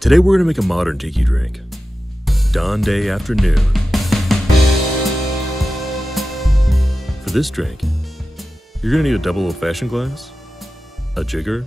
Today we're gonna make a modern tiki drink. Donn Day Afternoon. For this drink, you're gonna need a double old fashioned glass, a jigger,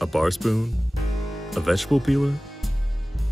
a bar spoon, a vegetable peeler,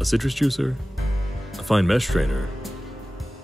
a citrus juicer, a fine mesh strainer,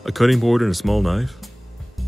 a cutting board and a small knife,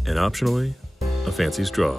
and optionally, a fancy straw.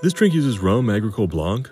This drink uses rum agricole blanc,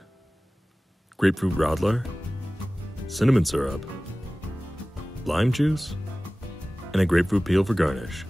grapefruit radler, cinnamon syrup, lime juice, and a grapefruit peel for garnish.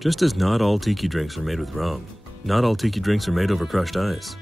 Just as not all tiki drinks are made with rum, not all tiki drinks are made over crushed ice.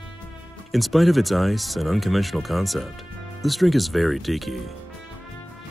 In spite of its ice and unconventional concept, this drink is very tiki.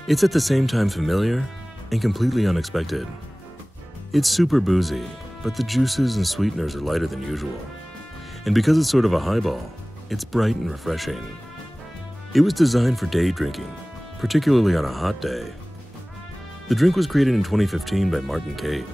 It's at the same time familiar and completely unexpected. It's super boozy, but the juices and sweeteners are lighter than usual. And because it's sort of a highball, it's bright and refreshing. It was designed for day drinking, particularly on a hot day. The drink was created in 2015 by Martin Cate,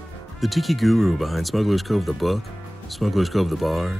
the tiki guru behind Smuggler's Cove the book, Smuggler's Cove the bar,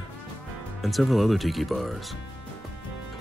and several other tiki bars.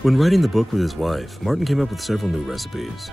When writing the book with his wife, Martin came up with several new recipes.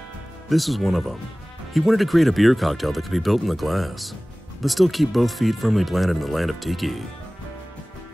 This was one of them. He wanted to create a beer cocktail that could be built in the glass, but still keep both feet firmly planted in the land of tiki.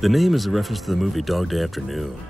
The name is a reference to the movie Dog Day Afternoon.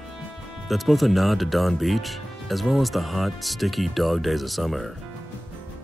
That's both a nod to Donn Beach as well as the hot, sticky dog days of summer.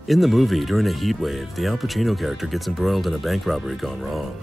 In the movie, during a heat wave, the Al Pacino character gets embroiled in a bank robbery gone wrong.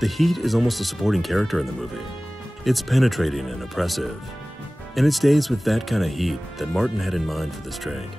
The heat is almost a supporting character in the movie. It's penetrating and oppressive. And it stays with that kind of heat that Martin had in mind for this drink.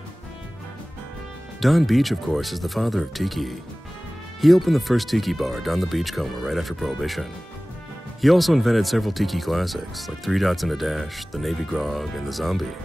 Donn Beach, of course, is the father of Tiki. He opened the first Tiki bar Don the Beachcomber right after Prohibition. He also invented several tiki classics like Three Dots and a Dash, the Navy Grog, and the Zombie.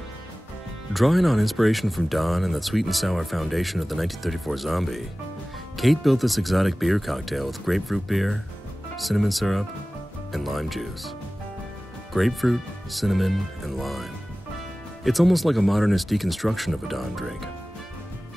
Drawing on inspiration from Don and the sweet and sour foundation of the 1934 Zombie, Cate built this exotic beer cocktail with grapefruit beer, cinnamon syrup, and lime juice. Grapefruit, cinnamon, and lime. It's almost like a modernist deconstruction of a Don drink.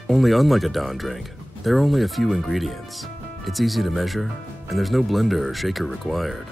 Only unlike a Don drink, there are only a few ingredients. It's easy to measure, and there's no blender or shaker required.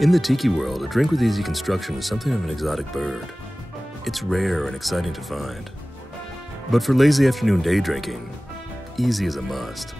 In the tiki world, a drink with easy construction is something of an exotic bird. It's rare and exciting to find. But for lazy afternoon day drinking, easy is a must.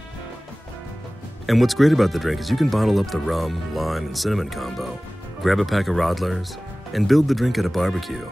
And what's great about the drink is you can bottle up the rum, lime, and cinnamon combo, grab a pack of Radlers, and build the drink at a barbecue.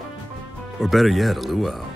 Or better yet, a luau.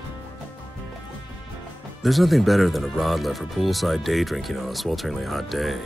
There's nothing better than a Radler for poolside day drinking on a swelteringly hot day,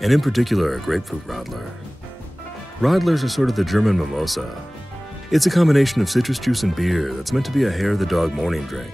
and in particular, a grapefruit Radler. Radlers are sort of the German mimosa. It's a combination of citrus juice and beer that's meant to be a hair of the dog morning drink.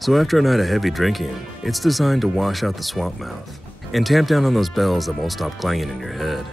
So after a night of heavy drinking, it's designed to wash out the swamp mouth and tamp down on those bells that won't stop clanging in your head.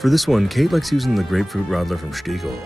For this one, Cate likes using the grapefruit Radler from Stiegl,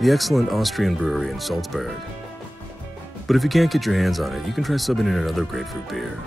the excellent Austrian brewery in Salzburg. But if you can't get your hands on it, you can try subbing in another grapefruit beer.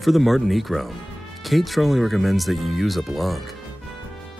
For the Martinique rum, Cate strongly recommends that you use a Blanc.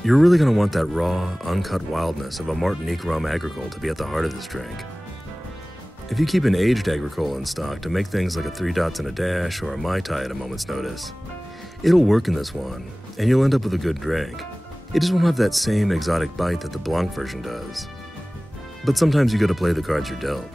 You're really going to want that raw, uncut wildness of a Martinique rum agricole to be at the heart of this drink. If you keep an aged agricole in stock to make things like a Three Dots and a Dash or a Mai Tai at a moment's notice, it'll work in this one, and you'll end up with a good drink. It just won't have that same exotic bite that the Blanc version does. But sometimes you gotta play the cards you're dealt.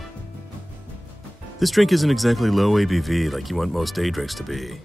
This drink isn't exactly low ABV like you want most day drinks to be.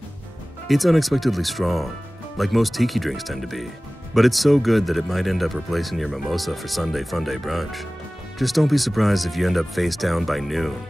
It's unexpectedly strong, like most tiki drinks tend to be, but it's so good that it might end up replacing your mimosa for Sunday Fun Day brunch. Just don't be surprised if you end up face down by noon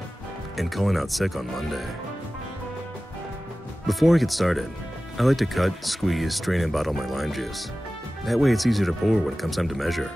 and calling out sick on Monday. Before I get started, I like to cut, squeeze, strain, and bottle my lime juice. That way it's easier to pour when it comes time to measure.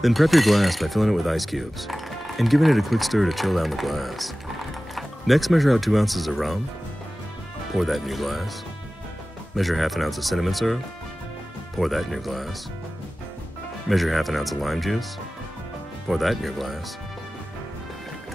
Then prep your glass by filling it with ice cubes and giving it a quick stir to chill down the glass. Next, measure out 2 ounces of rum Pour that in your glass. Measure half an ounce of cinnamon syrup. Pour that in your glass. Measure half an ounce of lime juice. Pour that in your glass.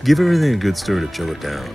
Give everything a good stir to chill it down.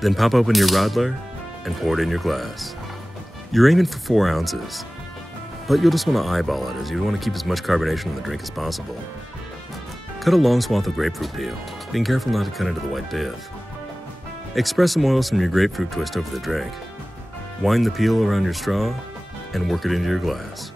Then pop open your Radler and pour it in your glass. You're aiming for 4 ounces, but you'll just want to eyeball it as you want to keep as much carbonation in the drink as possible. Cut a long swath of grapefruit peel, being careful not to cut into the white pith. Express some oils from your grapefruit twist over the drink. Wind the peel around your straw and work it into your glass.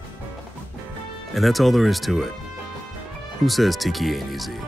And that's all there is to it. Who says tiki ain't easy?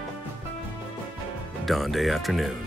Donn day afternoon.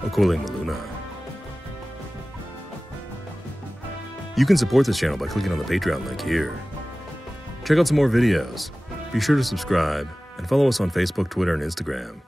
Okole Maluna. You can support this channel by clicking on the Patreon link here. Check out some more videos. Be sure to subscribe and follow us on Facebook, Twitter, and Instagram.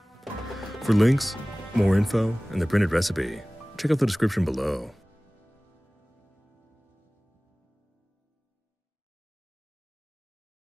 For links, more info, and the printed recipe, check out the description below.